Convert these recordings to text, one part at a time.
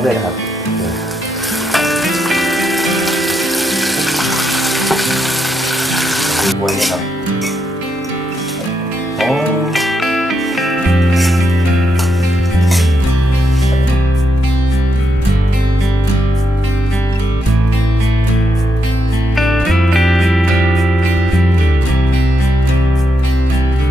งเลยนะครับบ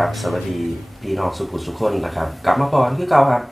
ครับ สวัสดีพี่น้องสุขุสุขคนนะครับ กลับมาก่อนคือเก่าครับ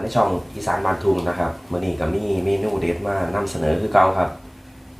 ในช่องอีสานบานทุงนะครับมื่อนี้ก็มีเมนูเด็ดมานำเสนอคือเก่าครับ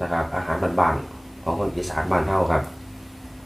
นะครับ อาหารบ้านๆของคนอีสานบ้านเฮาครับ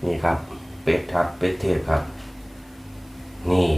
นี่ครับ เป็ดครับเป็ดเทศครับ นี่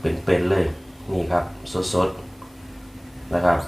เป็นๆเลย นี่ครับสดๆนะครับ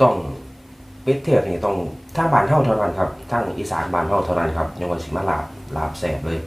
ต้อง เป็ดเทศนี่ต้องทางบ้านเฮาเท่านั้นครับทางอีสานบ้านเฮาเท่านั้นครับยังวันสิมาลาบลาบแสบเลย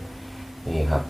นี่ครับ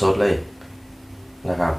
สดๆเลยนะครับ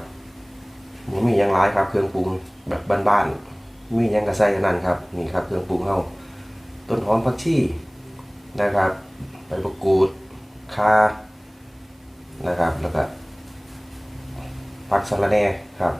มูมียังร้ายครับ เครื่องปรุงแบบบ้านๆมียังกระใส่อันนั่นครับ นี่ครับ เครื่องปรุงเฮาต้นหอมผักชีนะครับใบมะกรูดข่านะครับ แล้วก็ผักสะระแหน่ครับ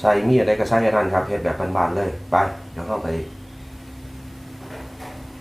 ใส่มีอะไรก็ใส่อันนั้นครับเฮ็ดแบบบ้านๆเลยไปเดี๋ยวเข้าไป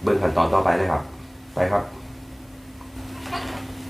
เบิ่งขั้นตอนต่อไปเลยครับ ไปครับ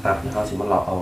ครับเดี๋ยวเขาสิมันเลาเอา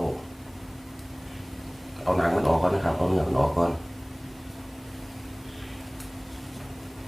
เอาหนังมันออกก่อนนะครับ เอาเนื้อมันออกก่อน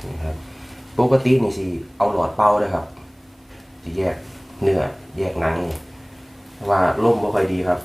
นี่ครับปกตินี่สิเอาหลอดเป่าเลยครับสิแยกเนื้อแยกหนังว่าล่มไม่ค่อยดีครับ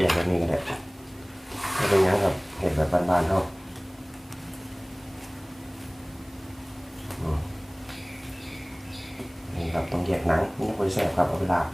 นี่ครับแยกแบบนี้ก็ได้ไม่เป็นยังครับเห็ดแบบบ้านๆเขาอืมนี่ครับต้องแยกหนังนี่ค่อยแสบครับเอาไปลาบ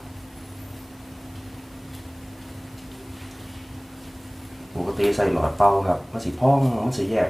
ปกติใส่หลอดเป่าครับมันสีพ่องมันสีแยก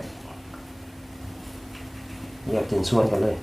แยกชิ้นส่วนกันเลย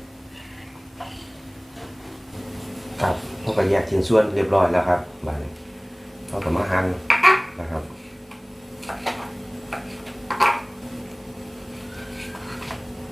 ครับพวกก็แยกชิ้นส่วนเรียบร้อยแล้วครับบาดนี้เราก็มาหั่น นะครับ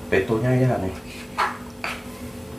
เป็ดตัวใหญ่ครับนี่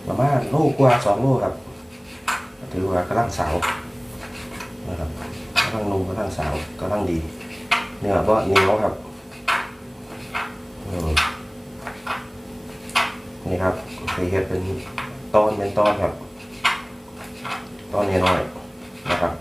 ประมาณโลกว่าสองโลครับ ถือว่ากำลังสาวนะครับกำลังนุ่มกำลังสาวกำลังดี เนื้อก็เหนียวครับนี่ครับเคยเห็ดเป็นตอนเป็นตอนครับ ตอนน้อยๆนะครับ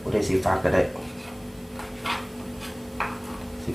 ผู้ได้สีฟ้าก็ได้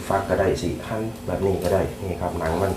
ฟ้าก็ได้สีหั่นแบบนี้ก็ได้นี่ครับหนังมัน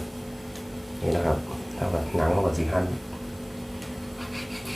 นี่นะครับเท่ากับหนังมันกับสีหั่น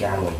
ย่างเลย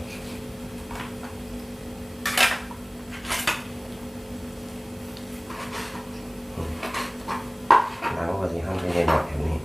หนังมันกับสีหั่นไปใหญ่ๆแบบนี้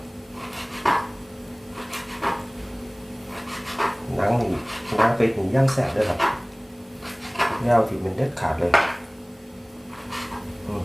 หนังนี่หนังเป็ดนี่ย่างแสบด้วยครับยาวที่มันเด็ดขาดเลยอืม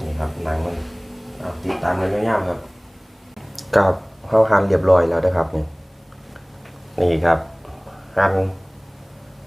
นี่ครับหนังมันามกันยาวๆครับกับเขาหั่นเรียบร้อยแล้วนะครับนี่นี่ครับหั่น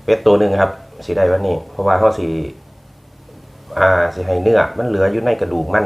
เป็ดตัวหนึ่งครับสีได้วันนี้ เพราะว่าเขาสีอ่าสีให้เนื้อมันเหลืออยู่ในกระดูกมัน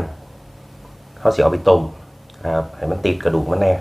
เขาสีเอาไปต้มนะครับให้มันติดกระดูกมันแน่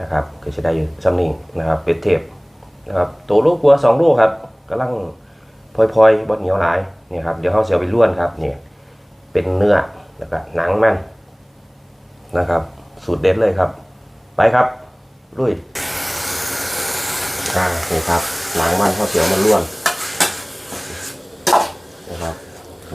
นะครับก็จะได้อยู่ซ้ำนี้นะครับเป็ดเทปนะครับตัวลูกกัวสองลูกครับกำลังพลอยๆบดเหนียวหลายนี่ครับเดี๋ยวเขาเสียไปล้วนครับนี่เป็นเนื้อแล้วก็หนังมัน นะครับ สูตรเด็ดเลยครับ ไปครับลุยอ่านี่ครับหนังมันข้าเสียวมันล้วนนะครับ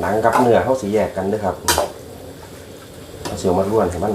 หนังกับเนื้อเขาสีแยกกันด้วยครับข้าเสียวมันล้วนให้มัน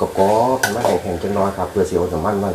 กรอบๆให้มันแข็งๆจังน้อยครับเพื่อเสียวสมันมัน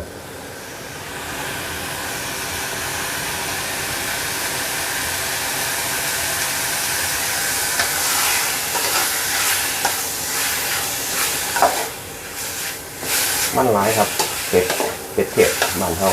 มันหลายครับเป็ดเป็ดเผ็ดบ้านเฮา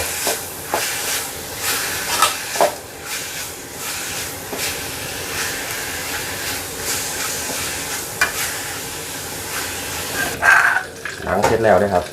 หนังเสร็จแล้วนะครับ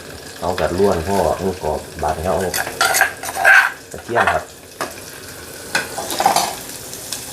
เอากัดล้วนพ่อมือกรอบบาดเขากระเทียมครับ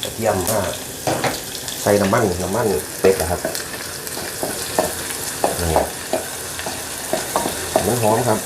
กระเทียมอ่าใส่น้ำมันน้ำมันเป็ดนะครับ มันหอมครับ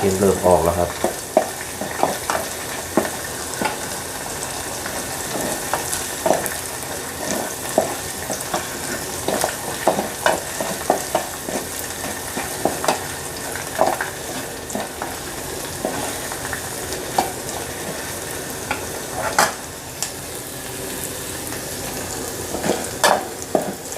กินเริ่มออกแล้วครับ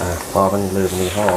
อ่าพอ มันลืมมีห้อง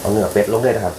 เอาเนื้อเป็ดลงเลยนะครับ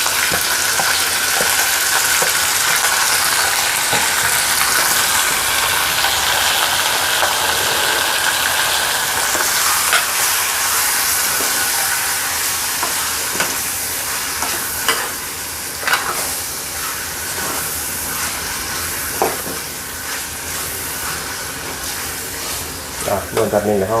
นี่อะรวมกันหนึ่งในห้อ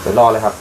เดี๋ยวรอเลยครับ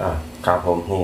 อะครับผมนี่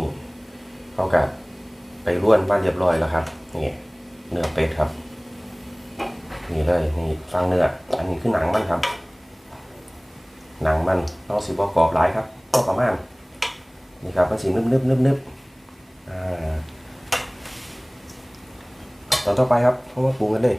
เข้ากับไปร่วนบ้านเรียบร้อยแล้วครับนี่เนื้อเป็ดครับ นี่เลยนี่ฟังเนื้อ อันนี้คือหนังมันครับ หนังมันต้องสิบอกรอบหลายครับก็ประมาณนี่ครับมันสีนึบนึบนึบนึบอ่าตอนต่อไปครับเพราะว่าปรุงกันเลย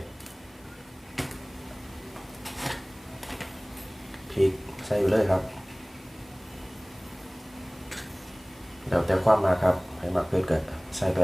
พริกใส่อยู่เลยครับเดี๋ยวแต่ความมาครับ ให้มักเผ็ดเกิดใส่ไป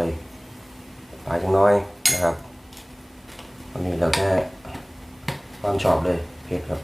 ปลายจังน้อยนะครับวันนี้เราแค่ความชอบเลยเผ็ดครับ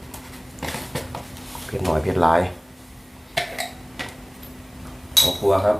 เผ็ดหน่อยเผ็ดหลายของครัวครับ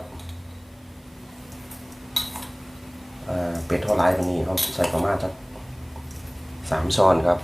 อ่าเป็ดเท่าไรวันนี้เขาใส่ประมาณสักสามช้อนครับ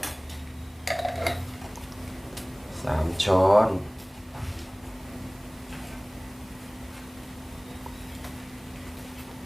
สามช้อน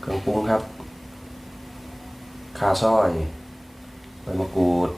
เครื่องปรุงครับข่าซอยใบมะกรูด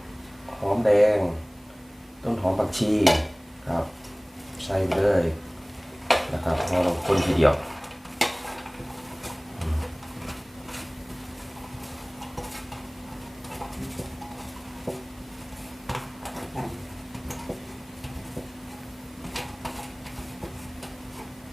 หอมแดง ต้นหอมผักชีครับ ใส่เลยนะครับพอเราคนทีเดียว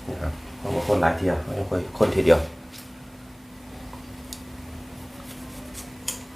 นะครับเพราะว่า คนหลายเทียไม่ต้องคนคนทีเดียว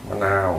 มะนาว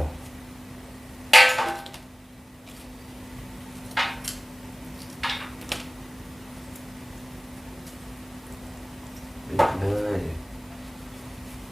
บีบเลย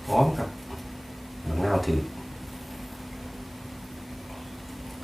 พร้อมกับมะนาวถือ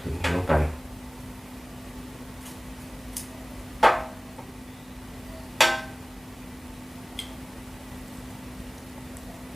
ถึงลงไป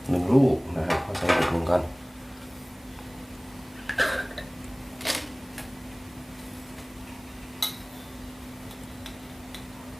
หนึ่งลูกนะครับเข้าใส่ถุงกัน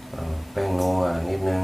เอาแป้งนัวนิดนึง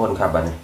อะโค่นครับอันนี้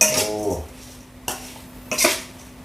โอ้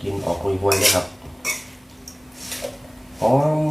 กินออกห่วยๆเลยครับหอม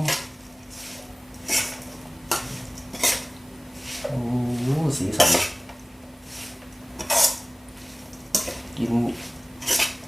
โอ้สีสัน กิน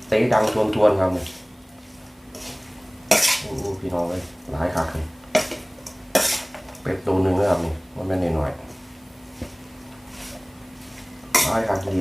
เตะดังทวนๆครับเนี่ยโอ้โหพี่น้องเลยหลายคักเลย ตัวหนึ่งนะครับนี่มันไม่นหน่อยๆหลายคักดี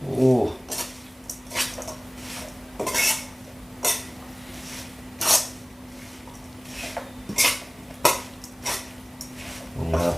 โอ้นี่ครับ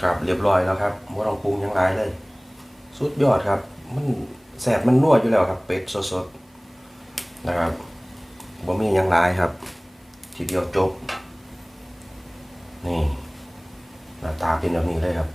ครับเรียบร้อยแล้วครับไม่ต้องปรุงยังไรเลย สุดยอดครับ มันแสบมันนวดอยู่แล้วครับ เป็ดสดๆ นะครับบ่มียังไรครับ ทีเดียวจบ นี่ หน้าตาเป็นแบบนี้เลยครับ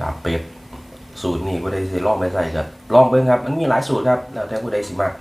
ลาบเป็ดสูตรนี้ผู้ใดสิลองไปใส่ก็ลองเบิ่งครับ มันมีหลายสูตรครับ แล้วแต่ผู้ใดสิมัก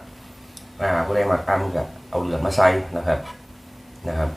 อ่าผู้ใดมักตำก็เอาเหลือมาใส่นะครับนะครับ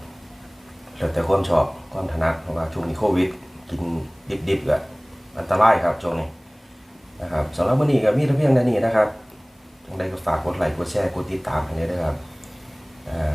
แล้วแต่ความชอบความถนัดเพราะว่าช่วงนี้โควิด กินดิบๆก็อันตรายครับช่วงนี้นะครับสำหรับวันนี้ก็มีต่เพียงเท่านี้นะครับ จังใดก็ฝากกดไลค์กดแชร์กดติดตามให้ด้วยนะครับ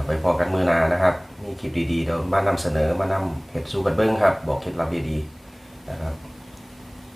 ไปพอกันมือนานะครับมีคลิปดีๆเดี๋ยวมานำเสนอมานำเห็ดสู้กันเบิ้งครับ บอกเคล็ดลับดีๆนะครับ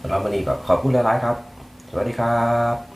สำหรับวันนี้ก็ขอบคุณหลายๆครับ สวัสดีครับ